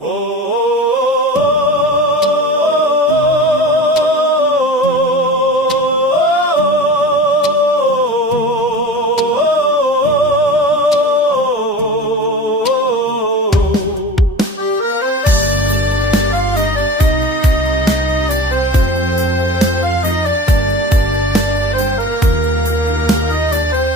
Oh.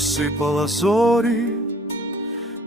Розсипала зорі,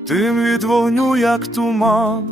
тим від вогню, як туман,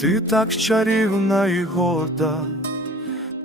ти так чарівна і горда,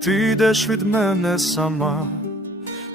ти йдеш від мене сама,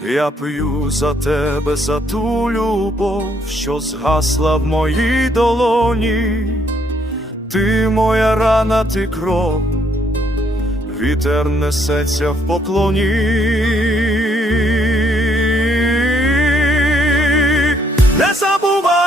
я п'ю за тебе, за ту любов, що згасла в моїй долоні, ти моя рана, ти кров, вітер несеться в поклоні.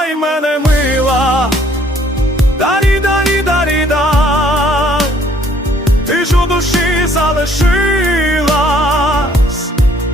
Забувай мене, мила, дарі, дарі, дарі, да. Ти ж у душі залишилась,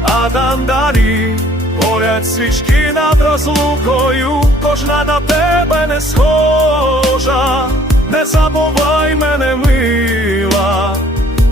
а там дарі горять свічки над розлукою, кожна на тебе не схожа, не забувай мене, мила,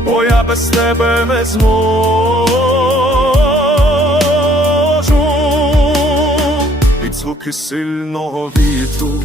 бо я без тебе не зможу. Звуки сильного вітру,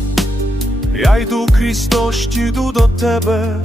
я йду крізь дощ, іду до тебе,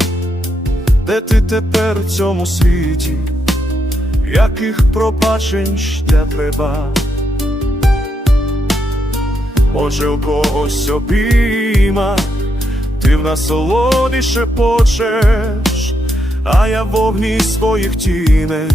де ти тепер в цьому світі, яких пробачень ще треба. Може, у когось обійма, ти в насолоді шепочеш, а я в вогні своїх тіней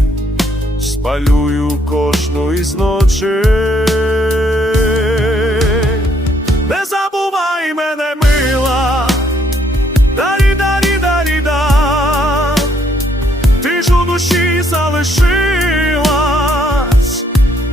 спалюю кожну із ночей. Душі залишилась,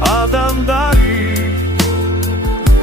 а там далі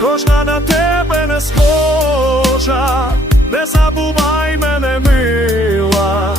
кожна на тебе не схожа, не забувай мене, мила,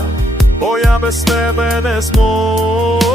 бо я без тебе не зможу.